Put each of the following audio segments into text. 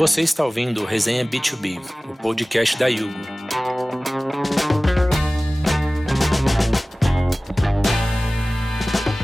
Você está ouvindo Resenha B2B, o podcast da Yugo.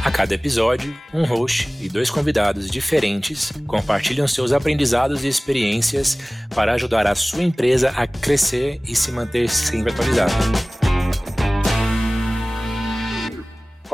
A cada episódio, um host e dois convidados diferentes compartilham seus aprendizados e experiências para ajudar a sua empresa a crescer e se manter sempre atualizada.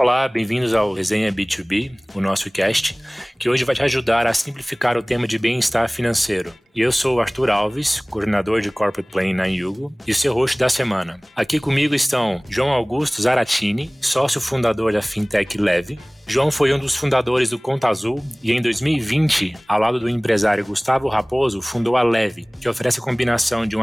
Olá, bem-vindos ao Resenha B2B, o nosso cast, que hoje vai te ajudar a simplificar o tema de bem-estar financeiro. Eu sou Arthur Alves, coordenador de Corporate Planning na Yugo e seu host da semana. Aqui comigo estão João Augusto Zaratini, sócio fundador da Fintech Leve, João foi um dos fundadores do Conta Azul e em 2020, ao lado do empresário Gustavo Raposo, fundou a Leve, que oferece a combinação de um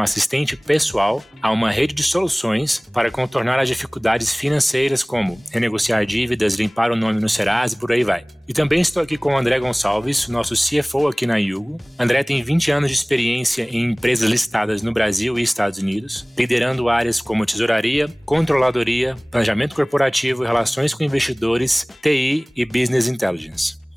assistente pessoal a uma rede de soluções para contornar as dificuldades financeiras como renegociar dívidas, limpar o nome no Serasa e por aí vai. E também estou aqui com o André Gonçalves, nosso CFO aqui na Yugo. André tem 20 anos de experiência em empresas listadas no Brasil e Estados Unidos, liderando áreas como tesouraria, controladoria, planejamento corporativo, relações com investidores, TI e Business Intelligence.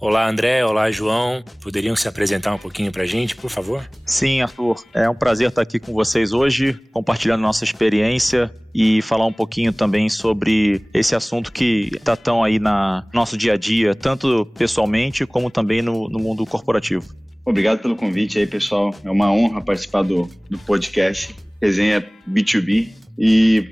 Olá, André. Olá, João. Poderiam se apresentar um pouquinho para a gente, por favor? Sim, Arthur. É um prazer estar aqui com vocês hoje, compartilhando nossa experiência e falar um pouquinho também sobre esse assunto que está tão aí na nosso dia a dia, tanto pessoalmente como também no, no mundo corporativo. Obrigado pelo convite aí, pessoal. É uma honra participar do, do podcast Resenha B2B e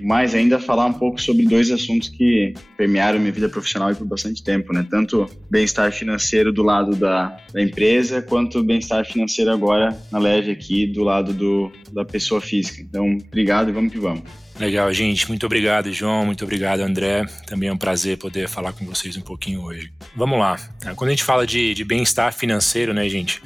mais ainda falar um pouco sobre dois assuntos que permearam minha vida profissional por bastante tempo, né? Tanto bem-estar financeiro do lado da, da empresa, quanto bem-estar financeiro agora na Leve aqui do lado do, da pessoa física. Então, obrigado e vamos que vamos. Legal, gente. Muito obrigado, João. Muito obrigado, André. Também é um prazer poder falar com vocês um pouquinho hoje. Vamos lá. Quando a gente fala de, de bem-estar financeiro, né, gente?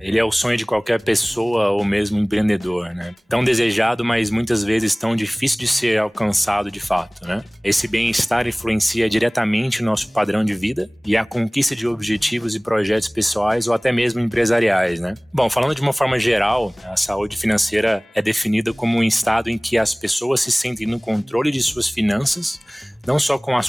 Ele é o sonho de qualquer pessoa ou mesmo empreendedor, né? Tão desejado, mas muitas vezes tão difícil de ser alcançado de fato, né? Esse bem-estar influencia diretamente o nosso padrão de vida e a conquista de objetivos e projetos pessoais ou até mesmo empresariais, né? Bom, falando de uma forma geral, a saúde financeira é definida como um estado em que as pessoas se sentem no controle de suas finanças, não só com as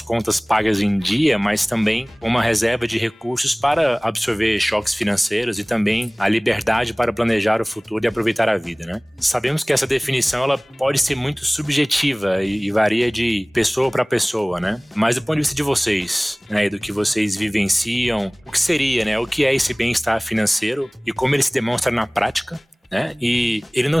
contas pagas em dia, mas também uma reserva de recursos para absorver choques financeiros e também a liberdade para planejar o futuro e aproveitar a vida, né? Sabemos que essa definição ela pode ser muito subjetiva e, varia de pessoa para pessoa, né? Mas do ponto de vista de vocês, né, do que vocês vivenciam, o que seria, né? O que é esse bem-estar financeiro e como ele se demonstra na prática? Né? E ele não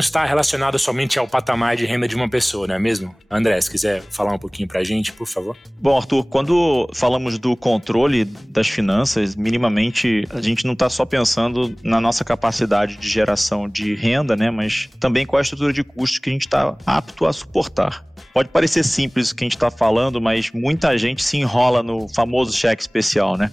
está relacionado somente ao patamar de renda de uma pessoa, não é mesmo? André, se quiser falar um pouquinho para a gente, por favor. Bom, Arthur, quando falamos do controle das finanças, minimamente a gente não está só pensando na nossa capacidade de geração de renda, né? Mas também qual é a estrutura de custos que a gente está apto a suportar. Pode parecer simples o que a gente está falando, mas muita gente se enrola no famoso cheque especial, né?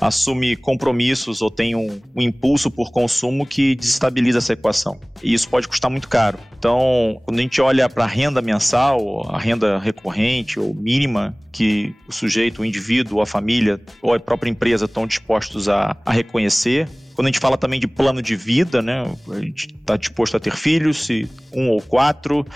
Assume compromissos ou tem um, um, impulso por consumo que desestabiliza essa equação. E isso pode custar muito caro. Então, quando a gente olha para a renda mensal, a renda recorrente ou mínima que o sujeito, o indivíduo, a família ou a própria empresa estão dispostos a, a reconhecer, quando a gente fala também de plano de vida, né? A gente está disposto a ter filhos, se um ou quatro,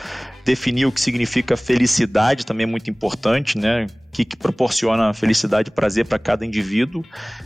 definir o que significa felicidade também é muito importante, né? O que, que proporciona felicidade e prazer para cada indivíduo.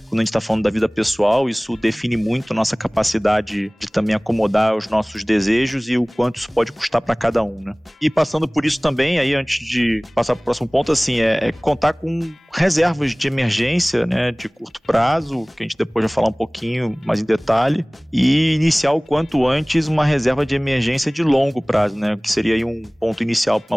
Quando a gente está falando da vida pessoal, isso define muito a nossa capacidade de também acomodar os nossos desejos e o quanto isso pode custar para cada um, né? E passando por isso também, aí antes de passar para o próximo ponto, assim, é, é, contar com reservas de emergência, né, de curto prazo, que a gente depois vai falar um pouquinho mais em detalhe, e iniciar o quanto antes uma reserva de emergência de longo prazo, né, que seria aí um ponto inicial para uma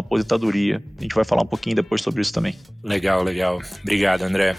aposentadoria. A gente vai falar um pouquinho depois sobre isso também. Legal, legal. Obrigado, André.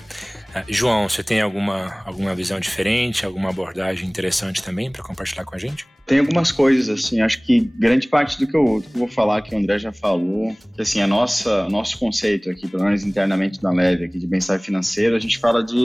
Uh, João, você tem alguma, alguma visão diferente, alguma abordagem interessante também para compartilhar com a gente? Tem algumas coisas, assim, acho que grande parte do que eu, do que eu vou falar, que o André já falou, que assim, a nossa, nosso conceito aqui, pelo menos internamente da Leve, aqui de bem-estar financeiro, a gente fala de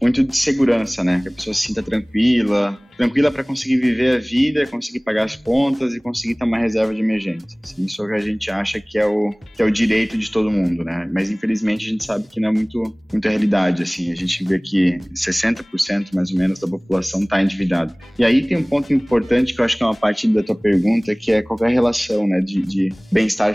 muito de segurança, né? Que a pessoa se sinta tranquila, tranquila para conseguir viver a vida, conseguir pagar as contas e conseguir ter uma reserva de emergência. Assim, isso é o que a gente acha que é o que é o direito de todo mundo, né? Mas infelizmente a gente sabe que não é muito muito a realidade, assim. A gente vê que 60% mais ou menos da população está endividada. E aí tem um ponto importante que eu acho que é uma parte da tua pergunta, que é qualquer relação, né, de, de bem-estar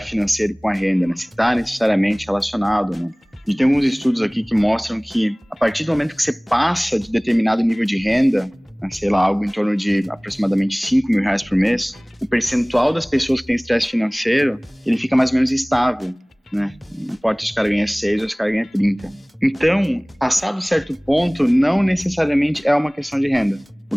financeiro com a renda, né? Se está necessariamente relacionado, né? E tem alguns estudos aqui que mostram que a partir do momento que você passa de determinado nível de renda, né, sei lá, algo em torno de aproximadamente 5 mil reais por mês, o percentual das pessoas que têm estresse financeiro, ele fica mais ou menos estável né? Não importa se o cara ganha 6 ou se o cara ganha 30. Então, passado certo ponto, não necessariamente é uma questão de renda. O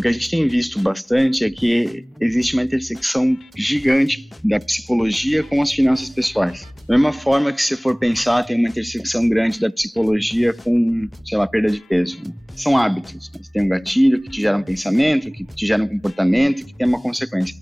que a gente tem visto bastante é que existe uma intersecção gigante da psicologia com as finanças pessoais. Da mesma forma que se for pensar, tem uma intersecção grande da psicologia com, sei lá, perda de peso. São hábitos. Né? Você tem um gatilho que te gera um pensamento, que te gera um comportamento, que tem uma consequência.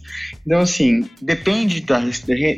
Então, assim, depende da,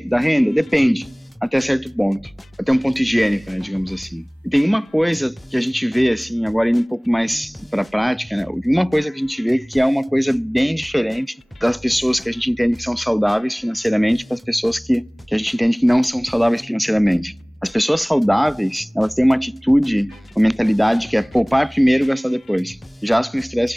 da renda? Depende até certo ponto, até um ponto higiênico, né, digamos assim. E tem uma coisa que a gente vê, assim, agora indo um pouco mais para a prática, né, uma coisa que a gente vê que é uma coisa bem diferente das pessoas que a gente entende que são saudáveis financeiramente para as pessoas que, que a gente entende que não são saudáveis financeiramente. As pessoas saudáveis, elas têm uma atitude, uma mentalidade que é poupar primeiro, gastar depois. Já as com estresse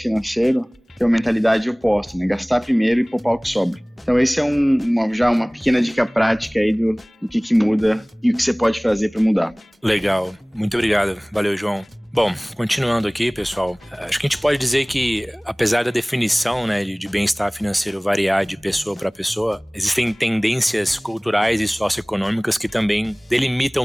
financeiro, tem uma mentalidade oposta, né? Gastar primeiro e poupar o que sobra. Então, esse é um, uma, já uma pequena dica prática aí do, do que, que muda e o que você pode fazer para mudar. Legal. Muito obrigado. Valeu, João. Bom, continuando aqui, pessoal, acho que a gente pode dizer que, apesar da definição né, de, de bem-estar financeiro variar de pessoa para pessoa, existem tendências culturais e socioeconômicas que também delimitam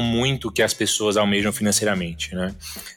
muito o que as pessoas almejam financeiramente. Né?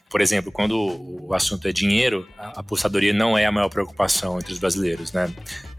Por exemplo, quando o assunto é dinheiro, a apostadoria não é a maior preocupação entre os brasileiros, né?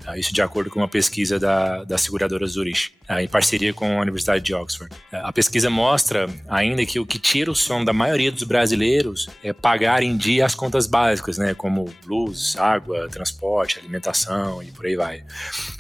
Ah, isso de acordo com uma pesquisa da, da seguradora Zurich, ah, em parceria com a Universidade de Oxford. Ah, a pesquisa mostra ainda que o que tira o sono da maioria dos brasileiros é pagar em dia as contas básicas, né, como luz, água, transporte, alimentação e por aí vai.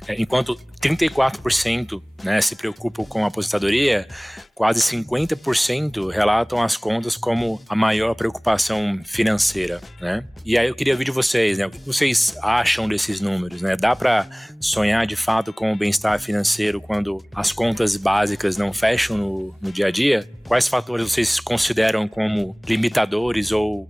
É, enquanto 34% né, se preocupam com a aposentadoria, quase 50% relatam as contas como a maior preocupação financeira, né? E aí eu queria ouvir de vocês, né? O que vocês acham desses números, né? Dá para sonhar de fato com o bem-estar financeiro quando as contas básicas não fecham no, no dia a dia? Quais fatores vocês consideram como limitadores ou,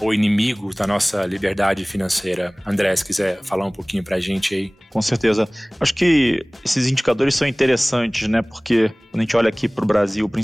ou inimigos da nossa liberdade financeira? André, se quiser falar um pouquinho para a gente aí. Com certeza. Acho que esses indicadores são interessantes, né? Porque quando a gente olha aqui para o Brasil, principalmente,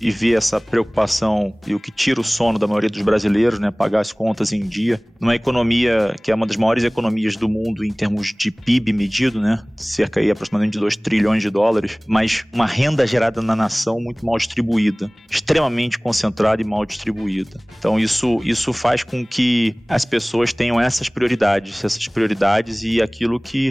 e vê essa preocupação e o que tira o sono da maioria dos brasileiros, né? Pagar as contas em dia, numa economia que é uma das maiores economias do mundo em termos de PIB medido, né? Cerca aí aproximadamente de 2 trilhões de dólares, mas uma renda gerada na nação muito mal distribuída, extremamente concentrada e mal distribuída. Então isso, isso faz com que as pessoas tenham essas prioridades, essas prioridades e aquilo que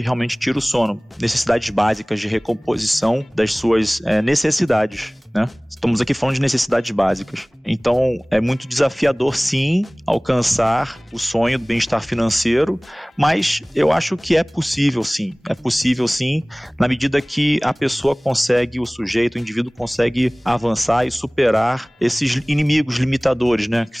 realmente tira o sono. Necessidades básicas de recomposição das suas é, necessidades né? Estamos aqui falando de necessidades básicas. Então, é muito desafiador, sim, alcançar o sonho do bem-estar financeiro, mas eu acho que é possível, sim. É possível, sim, na medida que a pessoa consegue, o sujeito, o indivíduo consegue avançar e superar esses inimigos limitadores, né? Que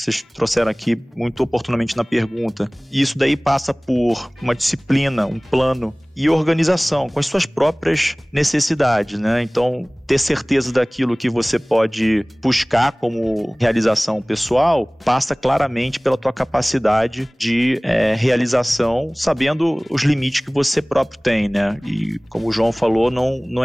vocês trouxeram aqui muito oportunamente na pergunta. E isso daí passa por uma disciplina, um plano e organização com as suas próprias necessidades, né? Então, ter certeza daquilo que você pode buscar como realização pessoal passa claramente pela tua capacidade de é, realização, sabendo os limites que você próprio tem, né? E como o João falou, não, não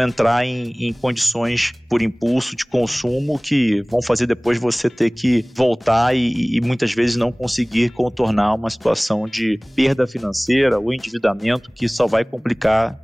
entrar em, em condições por impulso de consumo que vão fazer depois você ter que voltar e, e muitas vezes não conseguir contornar uma situação de perda financeira ou endividamento que só vai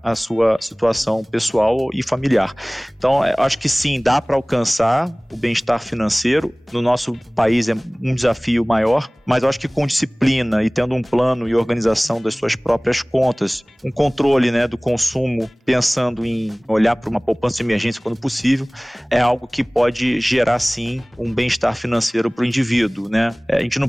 a sua situação pessoal e familiar. Então, é, acho que sim, dá para alcançar o bem-estar financeiro. No nosso país é um desafio maior, mas acho que com disciplina e tendo um plano e organização das suas próprias contas, um controle né, do consumo, pensando em olhar para uma poupança de emergência quando possível, é algo que pode gerar sim um bem-estar financeiro para o indivíduo. Né? É, a gente não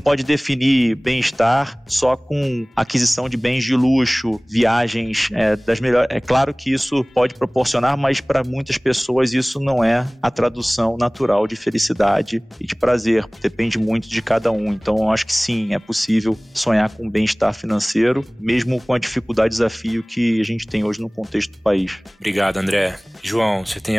pode definir bem-estar só com aquisição de bens de luxo, viagens é, das melhores. É claro que isso pode proporcionar, mas para muitas pessoas isso não é a tradução natural de felicidade e de prazer. Depende muito de cada um. Então, eu acho que sim, é possível sonhar com bem-estar financeiro, mesmo com a dificuldade e desafio que a gente tem hoje no contexto do país. Obrigado, André. João, você tem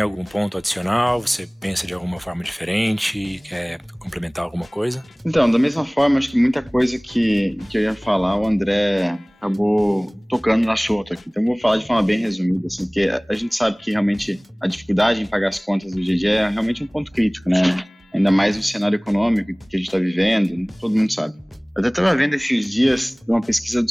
algum ponto adicional? Você pensa de alguma forma diferente? Quer complementar alguma coisa? Então, da mesma forma, acho que muita coisa que, que eu ia falar, o André acabou tocando na assunto aqui. Então, vou falar de forma bem resumida, assim, porque a gente sabe que realmente a dificuldade em pagar as contas do dia é realmente um ponto crítico, né? Ainda mais no cenário econômico que a gente está vivendo, todo mundo sabe. Eu até estava vendo esses dias, uma pesquisa do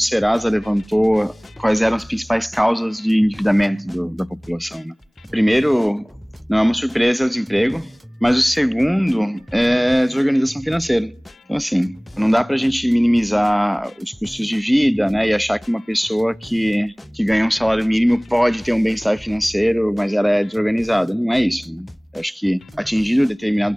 Serasa levantou quais eram as principais causas de endividamento do, da população. Né? Primeiro, não é uma surpresa o desemprego, mas o segundo é desorganização financeira. Então, assim, não dá para a gente minimizar os custos de vida, né, e achar que uma pessoa que, que ganha um salário mínimo pode ter um bem-estar financeiro, mas ela é desorganizada. Não é isso, né? Acho que atingido determinado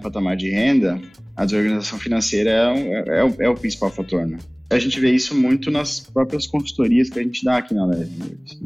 patamar de renda, a desorganização financeira é, é, é, o, é o principal fator, né? A gente vê isso muito nas próprias consultorias que a gente dá aqui na Leve.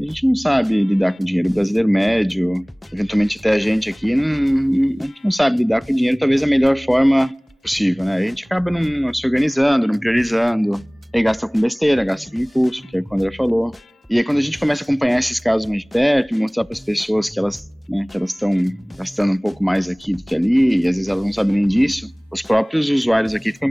A gente não sabe lidar com dinheiro. Brasileiro médio, eventualmente até a gente aqui, não, a gente não sabe lidar com dinheiro talvez da melhor forma possível, né? A gente acaba não, não se organizando, não priorizando, aí gasta com besteira, gasta com impulso, que é o que o André falou. E aí quando a gente começa a acompanhar esses casos mais de perto, mostrar para as pessoas que elas né, que elas estão gastando um pouco mais aqui do que ali, e às vezes elas não sabem nem disso, os próprios usuários aqui ficam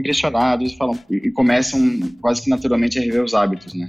impressionados e falam e começam quase que naturalmente a rever os hábitos, né?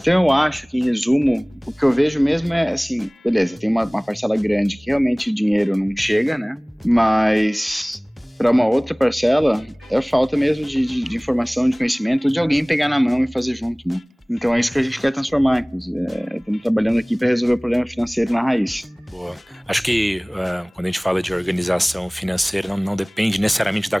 Então eu acho que em resumo o que eu vejo mesmo é assim, beleza, tem uma, uma parcela grande que realmente o dinheiro não chega, né? Mas para uma outra parcela é falta mesmo de, de, de, informação, de conhecimento, de alguém pegar na mão e fazer junto, né? Então é isso que a gente quer transformar, inclusive. É, estamos trabalhando aqui para resolver o problema financeiro na raiz. Boa. Acho que uh, quando a gente fala de organização financeira, não, não depende necessariamente da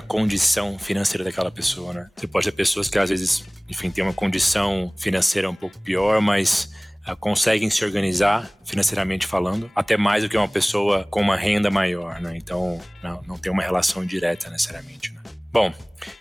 condição financeira daquela pessoa, né? Você pode ter pessoas que às vezes, enfim, têm uma condição financeira um pouco pior, mas uh, conseguem se organizar financeiramente falando, até mais do que uma pessoa com uma renda maior, né? Então, não, não tem uma relação direta necessariamente, né? Bom,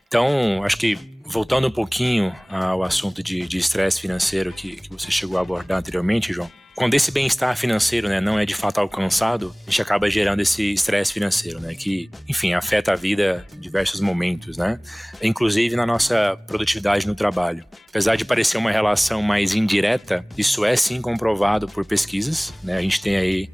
então, acho que voltando um pouquinho ao assunto de estresse financeiro que, que você chegou a abordar anteriormente, João, quando esse bem-estar financeiro né, não é de fato alcançado, a gente acaba gerando esse estresse financeiro, né, que, enfim, afeta a vida em diversos momentos, né, inclusive na nossa produtividade no trabalho. Apesar de parecer uma relação mais indireta, isso é sim comprovado por pesquisas. Né, a gente tem aí,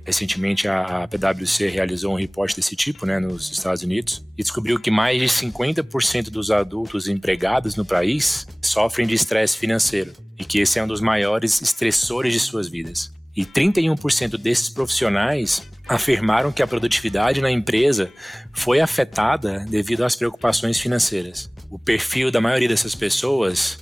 recentemente, a, a PwC realizou um reporte desse tipo né, nos Estados Unidos e descobriu que mais de 50% dos adultos empregados no país sofrem de estresse financeiro e que esse é um dos maiores estressores de suas vidas. E 31% desses profissionais afirmaram que a produtividade na empresa foi afetada devido às preocupações financeiras. O perfil da maioria dessas pessoas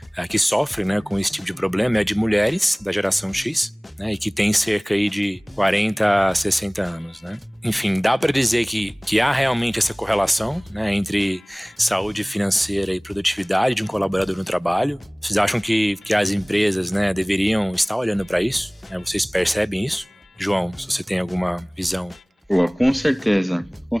é, que sofrem né, com esse tipo de problema é de mulheres da geração X, né, e que tem cerca aí de 40 a 60 anos. Né? Enfim, dá para dizer que, que há realmente essa correlação né, entre saúde financeira e produtividade de um colaborador no trabalho. Vocês acham que, que as empresas né, deveriam estar olhando para isso? Né? Vocês percebem isso? João, se você tem alguma visão Pô, com certeza, com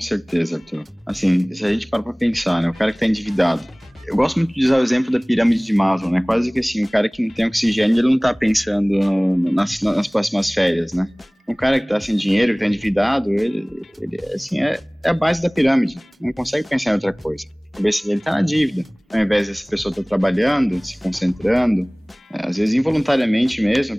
certeza, Arthur. Assim, se a gente para pra pensar, né? O cara que tá endividado, eu gosto muito de usar o exemplo da pirâmide de Maslow, né? Quase que assim, o cara que não tem oxigênio, ele não tá pensando nas, nas próximas férias, né? Um cara que tá sem dinheiro, que tá endividado, ele, ele assim, é, é a base da pirâmide. Não consegue pensar em outra coisa. A cabeça dele tá na dívida. Ao invés dessa pessoa estar tá trabalhando, se concentrando, é, às vezes involuntariamente mesmo, a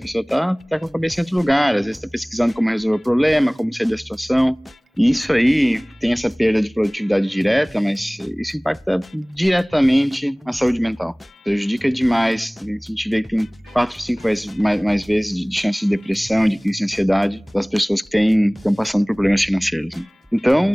pessoa tá, tá com a cabeça em outro lugar. Às vezes está pesquisando como resolver o problema, como sair da situação. Isso aí tem essa perda de produtividade direta, mas isso impacta diretamente a saúde mental. Prejudica demais. A gente vê que tem quatro, cinco vezes mais, mais vezes de chance de depressão, de crise de ansiedade das pessoas que têm, estão passando por problemas financeiros. Né? Então,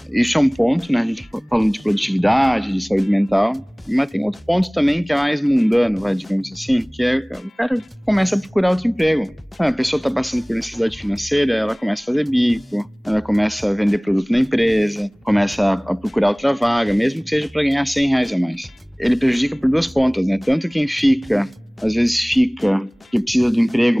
isso é um ponto, né? A gente tá falando de produtividade, de saúde mental, mas tem outro ponto também que é mais mundano, vai, digamos assim, que é o cara começa a procurar outro emprego. Ah, a pessoa está passando por necessidade financeira, ela começa a fazer bico, ela começa a vender produto na empresa, começa a procurar outra vaga, mesmo que seja para ganhar 100 reais a mais. Ele prejudica por duas pontas, né? Tanto quem fica, às vezes fica, que precisa do emprego,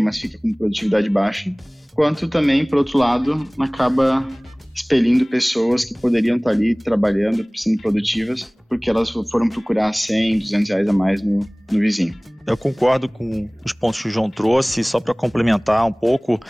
mas fica com produtividade baixa, quanto também, por outro lado, acaba expelindo pessoas que poderiam estar ali trabalhando, sendo produtivas, porque elas foram procurar 100, 200 reais a mais no, no vizinho. Eu concordo com os pontos que o João trouxe, só para complementar um pouco,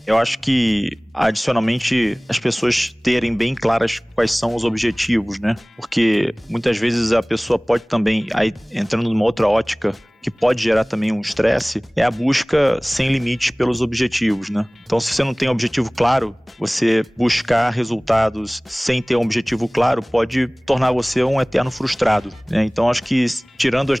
eu acho que adicionalmente as pessoas terem bem claras quais são os objetivos, né? Porque muitas vezes a pessoa pode também, aí entrando numa outra ótica, que pode gerar também um estresse, é a busca sem limites pelos objetivos, né? Então, se você não tem objetivo claro, você buscar resultados sem ter um objetivo claro pode tornar você um eterno frustrado. Né? Então, acho que tirando as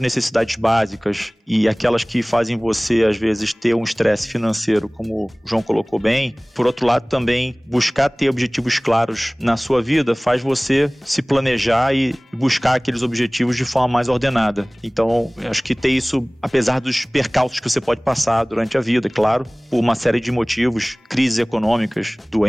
necessidades básicas e aquelas que fazem você, às vezes, ter um estresse financeiro, como o João colocou bem, por outro lado, também buscar ter objetivos claros na sua vida faz você se planejar e buscar aqueles objetivos de forma mais ordenada. Então, acho que ter isso, apesar dos percalços que você pode passar durante a vida, claro, por uma série de motivos, crises econômicas, doenças,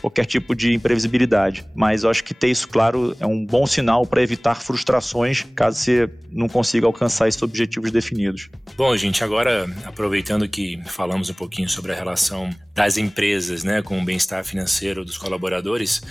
qualquer tipo de imprevisibilidade. Mas eu acho que ter isso claro é um bom sinal para evitar frustrações caso você não consiga alcançar esses objetivos definidos. Bom, gente, agora aproveitando que falamos um pouquinho sobre a relação das empresas né, com o bem-estar financeiro dos colaboradores,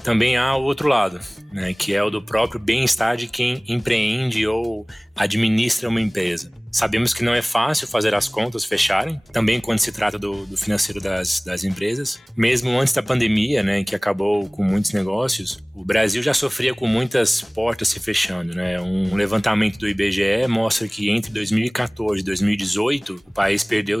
também há o outro lado, né, que é o do próprio bem-estar de quem empreende ou administra uma empresa. Sabemos que não é fácil fazer as contas fecharem, também quando se trata do, do financeiro das, das empresas. Mesmo antes da pandemia, né, que acabou com muitos negócios, o Brasil já sofria com muitas portas se fechando. Né? Um levantamento do IBGE mostra que entre 2014 e 2018, o país perdeu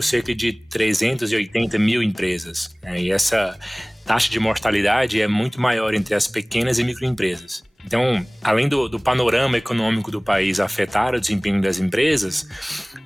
cerca de 380 mil empresas. Né? E essa taxa de mortalidade é muito maior entre as pequenas e microempresas. Então, além do, do, panorama econômico do país afetar o desempenho das empresas,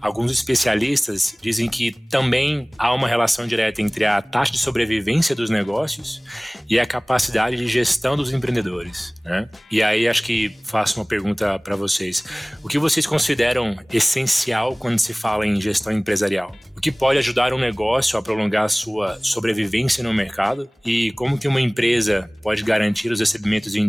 alguns especialistas dizem que também há uma relação direta entre a taxa de sobrevivência dos negócios e a capacidade de gestão dos empreendedores. Né? E aí, acho que faço uma pergunta para vocês: o que vocês consideram essencial quando se fala em gestão empresarial? O que pode ajudar um negócio a prolongar a sua sobrevivência no mercado? E como que uma empresa pode garantir os recebimentos em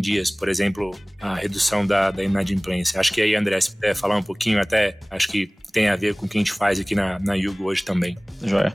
dias, por exemplo? a redução da, da inadimplência. Acho que aí, André, se puder falar um pouquinho, até acho que tem a ver com o que a gente faz aqui na, na Yugo hoje também. Joia.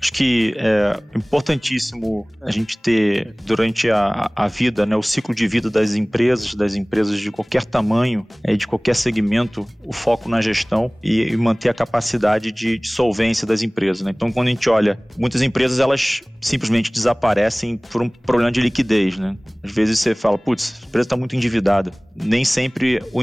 Acho que é importantíssimo a gente ter, durante a, a vida, né, o ciclo de vida das empresas, das empresas de qualquer tamanho, é, de qualquer segmento, o foco na gestão e, e manter a capacidade de, de, solvência das empresas. Né? Então, quando a gente olha, muitas empresas elas simplesmente desaparecem por um problema de liquidez. Né? Às vezes você fala, putz, a empresa está muito endividada. Nem sempre o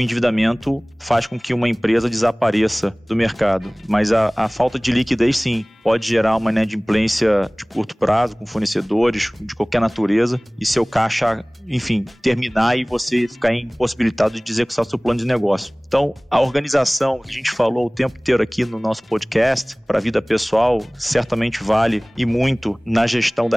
endividamento faz com que uma empresa desapareça do mercado, mas a, a falta de liquidez, sim, pode gerar uma inadimplência de curto prazo com fornecedores de qualquer natureza e seu caixa, enfim, terminar e você ficar impossibilitado de executar seu plano de negócio. Então, a organização que a gente falou o tempo inteiro aqui no nosso podcast, para a vida pessoal, certamente vale e muito na gestão da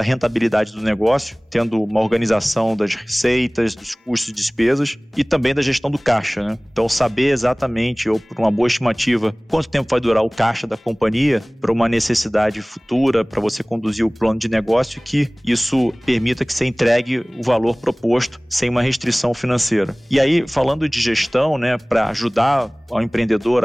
rentabilidade do negócio, tendo uma organização das receitas, dos custos e despesas e também da gestão do caixa. Né? Então, saber exatamente, ou por uma boa estimativa, quanto tempo vai durar o caixa da companhia para uma necessidade futura, para você conduzir o plano de negócio que isso permita que você entregue o valor proposto sem uma restrição financeira. E aí, falando de gestão, né, para ajudar ao empreendedor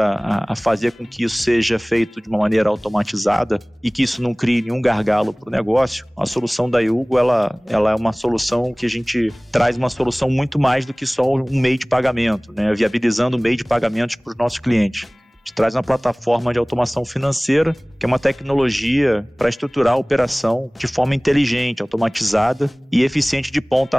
a, a, fazer com que isso seja feito de uma maneira automatizada e que isso não crie nenhum gargalo para o negócio, a solução da Yugo ela, ela é uma solução que a gente traz uma solução muito mais do que só um meio de pagamento, né? viabilizando o meio de pagamentos para os nossos clientes gente traz uma plataforma de automação financeira, que é uma tecnologia para estruturar a operação de forma inteligente, automatizada e eficiente de ponta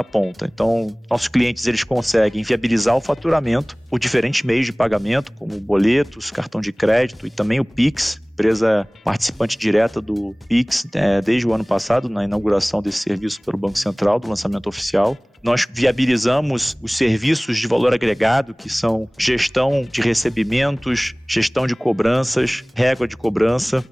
a ponta. Então, nossos clientes eles conseguem viabilizar o faturamento por diferentes meios de pagamento, como boletos, cartão de crédito e também o Pix, empresa participante direta do Pix é, desde o ano passado, na inauguração desse serviço pelo Banco Central, do lançamento oficial. Nós viabilizamos os serviços de valor agregado, que são gestão de recebimentos, gestão de cobranças, régua de cobrança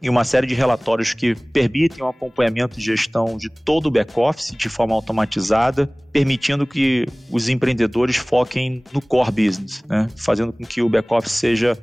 e uma série de relatórios que permitem o acompanhamento de gestão de todo o back-office de forma automatizada, permitindo que os empreendedores foquem no core business, né? fazendo com que o back-office seja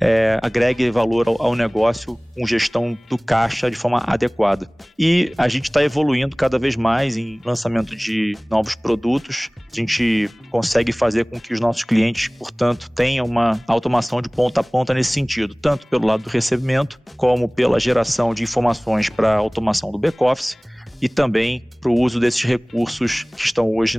é, agregue valor ao, ao, negócio com gestão do caixa de forma adequada. E a gente está evoluindo cada vez mais em lançamento de novos produtos. A gente consegue fazer com que os nossos clientes, portanto, tenham uma automação de ponta a ponta nesse sentido, tanto pelo lado do recebimento, como pela geração de informações para automação do back-office e também para o uso desses recursos que estão hoje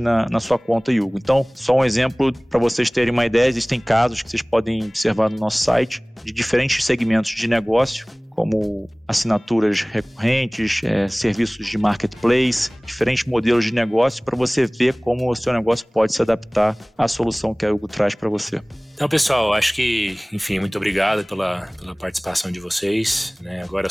na, na sua conta Yugo. Então, só um exemplo para vocês terem uma ideia: existem casos que vocês podem observar no nosso site de diferentes segmentos de negócio como assinaturas recorrentes, é, serviços de marketplace, diferentes modelos de negócio para você ver como o seu negócio pode se adaptar à solução que a Hugo traz para você. Então, pessoal, acho que, enfim, muito obrigado pela, pela participação de vocês. Né? Agora,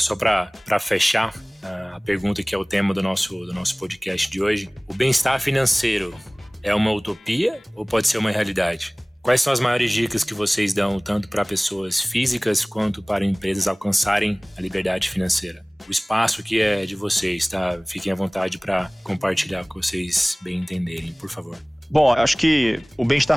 só para fechar a pergunta que é o tema do nosso, do nosso podcast de hoje: o bem-estar financeiro é uma utopia ou pode ser uma realidade? Quais são as maiores dicas que vocês dão tanto para pessoas físicas quanto para empresas alcançarem a liberdade financeira? O espaço que é de vocês, tá? Fiquem à vontade para compartilhar o que vocês bem entenderem, por favor. Bom, acho que o bem-estar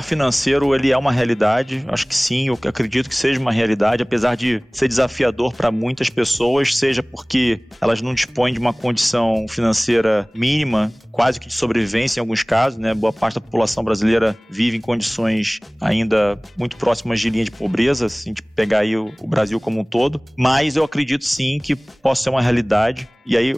financeiro ele é uma realidade. Acho que sim, eu acredito que seja uma realidade, apesar de ser desafiador para muitas pessoas, seja porque elas não dispõem de uma condição financeira mínima, quase que de sobrevivência em alguns casos, né? Boa parte da população brasileira vive em condições ainda muito próximas de linha de pobreza, se a gente pegar aí o, Brasil como um todo. Mas eu acredito sim que possa ser uma realidade. E aí,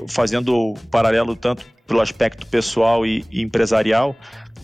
fazendo o paralelo tanto pelo aspecto pessoal e empresarial,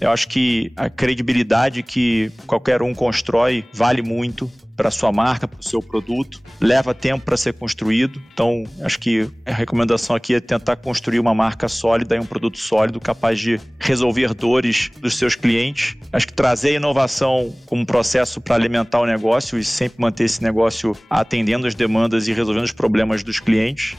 eu acho que a credibilidade que qualquer um constrói vale muito para sua marca, para o seu produto. Leva tempo para ser construído. Então, acho que a recomendação aqui é tentar construir uma marca sólida e um produto sólido capaz de resolver dores dos seus clientes. Acho que trazer a inovação como processo para alimentar o negócio e sempre manter esse negócio atendendo as demandas e resolvendo os problemas dos clientes.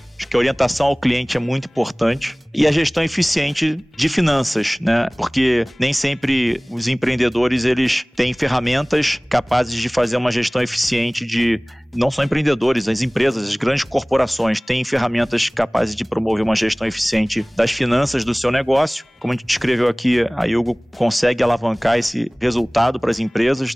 Acho que a orientação ao cliente é muito importante e a gestão eficiente de finanças, né? Porque nem sempre os empreendedores eles têm ferramentas capazes de fazer uma gestão eficiente de não só empreendedores, as empresas, as grandes corporações têm ferramentas capazes de promover uma gestão eficiente das finanças do seu negócio. Como a gente descreveu aqui, a Yugo consegue alavancar esse resultado para as empresas,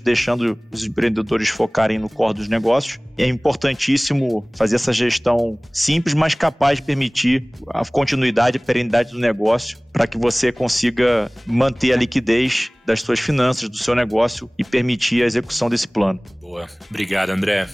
deixando os empreendedores focarem no core dos negócios. É importantíssimo fazer essa gestão simples, mas capaz de permitir a continuidade e perenidade do negócio para que você consiga manter a liquidez das suas finanças, do seu negócio e permitir a execução desse plano. Boa. Obrigado, André.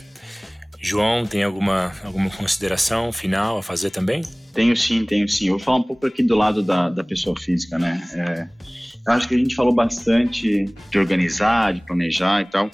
João, tem alguma, alguma consideração final a fazer também? Tenho sim, tenho sim. Eu vou falar um pouco aqui do lado da, da pessoa física, né? É, eu acho que a gente falou bastante de organizar, de planejar e tal.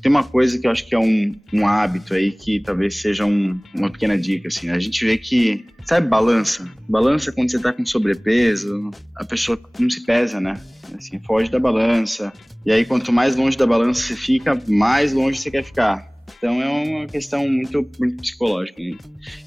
Tem uma coisa que eu acho que é um, um hábito aí que talvez seja um, uma pequena dica, assim. A gente vê que, sabe, balança? Balança quando você tá com sobrepeso, a pessoa não se pesa, né? Assim, foge da balança. E aí, quanto mais longe da balança você fica, mais longe você quer ficar. Então é uma questão muito, muito psicológica. Né?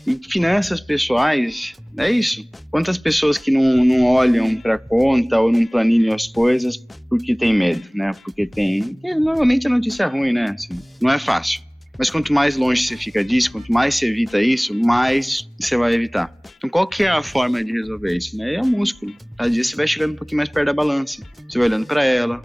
E finanças pessoais, é isso. Quantas pessoas que não, não olham para conta ou não planilham as coisas porque tem medo, né? Porque tem. Normalmente a notícia é ruim, né? Assim, não é fácil. Mas quanto mais longe você fica disso, quanto mais você evita isso, mais você vai evitar. Então, qual que é a forma de resolver isso? Né? É o músculo. Cada dia você vai chegando um pouquinho mais perto da balança. Você vai olhando para ela,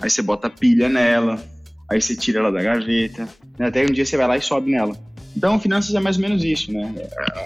aí você bota pilha nela, aí você tira ela da gaveta, né? até um dia você vai lá e sobe nela. Então, finanças é mais ou menos isso, né?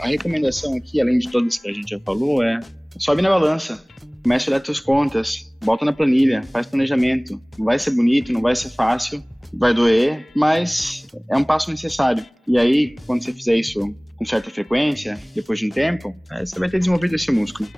A recomendação aqui, além de todas que a gente já falou, é sobe na balança, começa a olhar suas contas, bota na planilha, faz planejamento. Não vai ser bonito, não vai ser fácil, vai doer, mas é um passo necessário. E aí, quando você fizer isso com certa frequência, depois de um tempo, você vai ter desenvolvido esse músculo.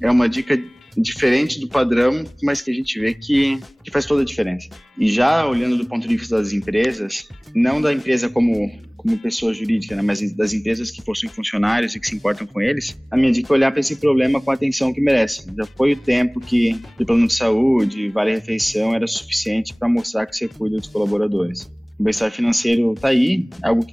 É uma dica diferente do padrão, mas que a gente vê que, que faz toda a diferença. E já olhando do ponto de vista das empresas, não da empresa como como pessoa jurídica, né, mas das empresas que possuem funcionários e que se importam com eles, a minha dica é olhar para esse problema com a atenção que merece. Já foi o tempo que o plano de saúde, vale refeição era suficiente para mostrar que você cuida dos colaboradores. O bem-estar financeiro está aí, é algo que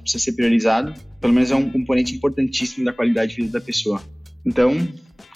precisa ser priorizado, pelo menos é um componente importantíssimo da qualidade de vida da pessoa. Então,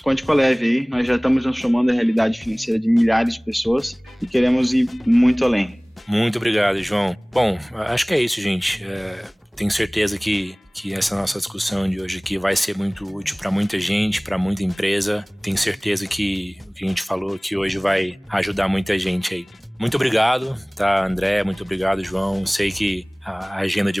conte com a leve aí, nós já estamos transformando a realidade financeira de milhares de pessoas e queremos ir muito além. Muito obrigado, João. Bom, acho que é isso, gente. É, tenho certeza que, que essa nossa discussão de hoje aqui vai ser muito útil para muita gente, para muita empresa. Tenho certeza que o que a gente falou aqui hoje vai ajudar muita gente aí. Muito obrigado, tá, André? Muito obrigado, João. Sei que a agenda de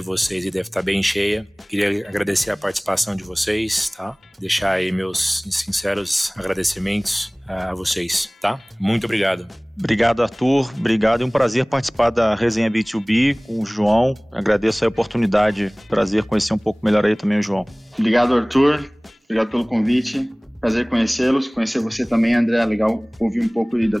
vocês deve estar bem cheia. Queria agradecer a participação de vocês, tá? Deixar aí meus sinceros agradecimentos a vocês, tá? Muito obrigado. Obrigado, Arthur. Obrigado. É um prazer participar da resenha B2B com o João. Agradeço a oportunidade. Prazer conhecer um pouco melhor aí também o João. Obrigado, Arthur. Obrigado pelo convite. Prazer conhecê-los, conhecer você também, André. Legal ouvir um pouco da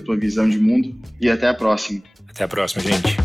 tua visão de mundo. E até a próxima. Até a próxima, gente.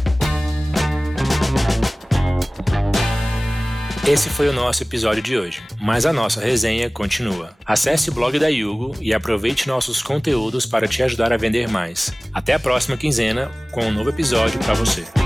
Esse foi o nosso episódio de hoje, mas a nossa resenha continua. Acesse o blog da Yugo e aproveite nossos conteúdos para te ajudar a vender mais. Até a próxima quinzena com um novo episódio para você.